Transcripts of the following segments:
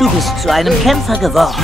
Du bist zu einem Kämpfer geworden.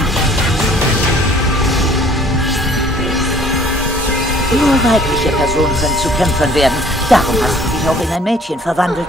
Nur weibliche Personen können zu Kämpfern werden. Darum hast du dich auch in ein Mädchen verwandelt.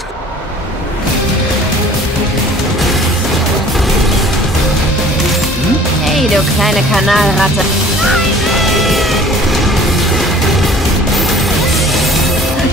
Hey, du kleine Kanalratte.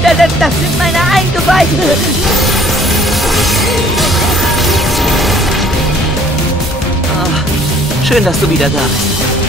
Das, das, das sind meine Eingeweide. Schön, dass du wieder da bist.